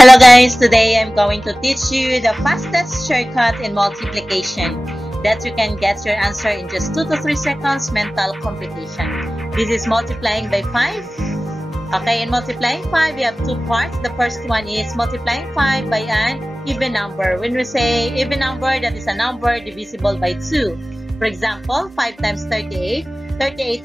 Hello guys, today I'm going to teach you the fastest shortcut in multiplication that you can get your answer in just 2 to 3 seconds mental computation. This is multiplying by 5. Okay, in multiplying 5, we have two parts. The first one is multiplying 5 by an even number. When we say even number, that is a number divisible by 2. For example, 5 times 38. 38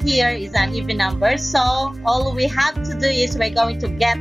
here is an even number. So, all we have to do is we're going to get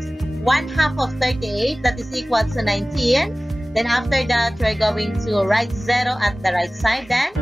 1 half of 38 that is equal to 19 then after that we're going to write 0 at the right side then.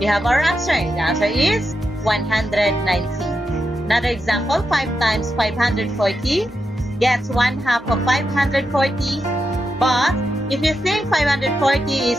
We have our answer. The answer is 119 another example 5 times 540 gets 1 half of 540 but if you think 540 is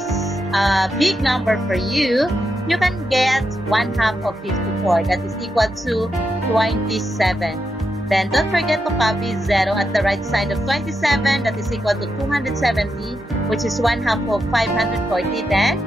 a big number for you you can get 1 half of 54 that is equal to 27 then don't forget to copy 0 at the right side of 27 that is equal to 270 which is 1 half of 540. Then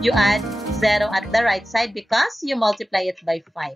you add 0 at the right side because you multiply it by 5.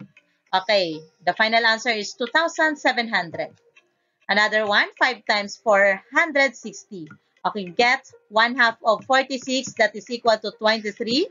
Okay, the final answer is 2,700. Another one, 5 times 460. Okay, get 1 half of 46 that is equal to 23.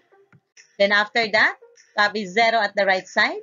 Then after that, copy 0 at the right side.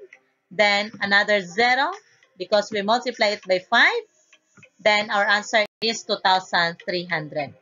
Then another 0 because we multiply it by 5, then our answer is 2,300.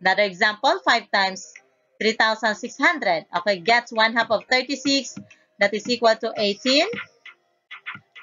Another example, 5 times 3,600. Okay, gets 1 half of 36, that is equal to 18.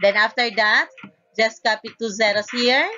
Then after that, just copy two zeros here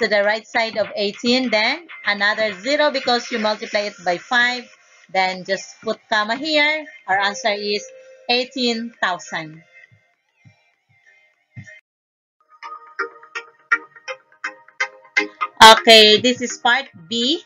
to the right side of 18. Then another 0 because you multiply it by 5. Then just put comma here. Our answer is 18,000. Okay, this is part B.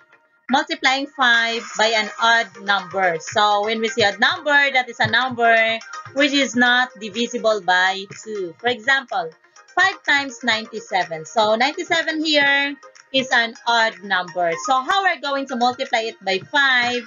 Multiplying 5 by an odd number. So, when we see a number, that is a number which is not divisible by 2. For example, 5 times 97. So, 97 here is an odd number. So, how are we going to multiply it by 5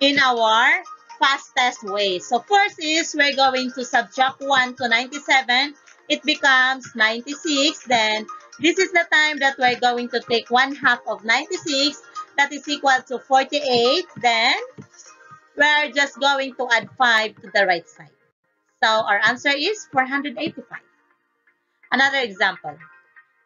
in our fastest way? So, first is we're going to subtract 1 to 97. It becomes 96. Then, this is the time that we're going to take 1 half of 96. That is equal to 48. Then, we're just going to add 5 to the right side. So, our answer is 485. Another example.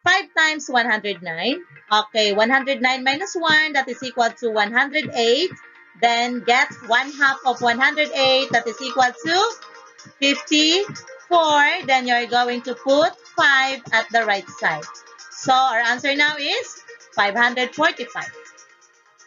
5 times 109. Okay, 109 minus 1, that is equal to 108. Then, get 1 half of 108, that is equal to 54. Then, you're going to put 5 at the right side. So our answer now is 545.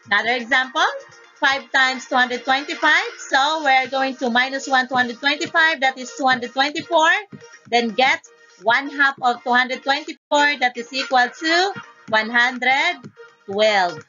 Another example, 5 times 225. So we're going to minus 1 225, that is 224. Then get 1 half of 224, that is equal to 112.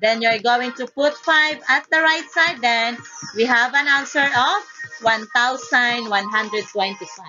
Then you're going to put 5 at the right side. Then we have an answer of 1,125.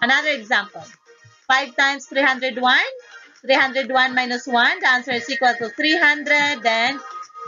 Another example, 5 times 301. 301 minus 1, the answer is equal to 300. Then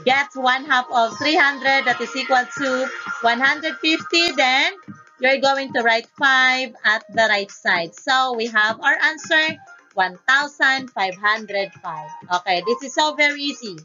get 1 half of 300, that is equal to 150. Then you're going to write 5 at the right side. So we have our answer, 1,505. Okay, this is so very easy.